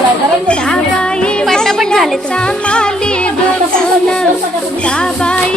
पटापट झाले माली गुण साबाई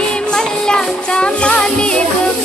माली गुण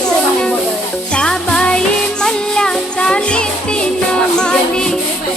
साबाई माली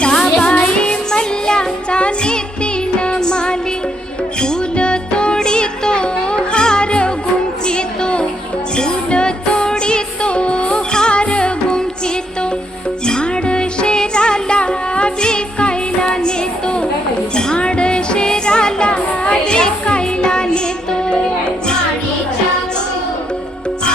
साबाई मल्ल्याचा नितीन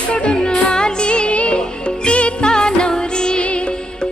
इकडून आली. गीता नवरी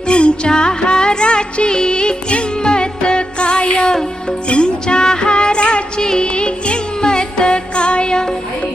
तुमच्या हाराची किंमत काय? तुमच्या हाराची किंमत काय?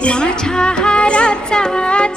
माझ्या हाराचा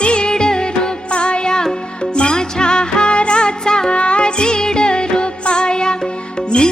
दीड रुपया माझ्या हाराचा दीड रुपया. मी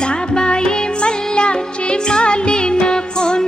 दाबाई मल्ल्याची मालीन कोण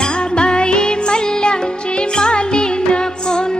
दाबाई मल्ल्याची मालीन कोण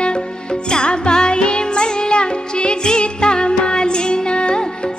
दाबाई मल्ल्याची गीता मालीन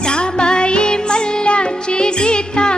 दाबाई मल्ल्याची गीता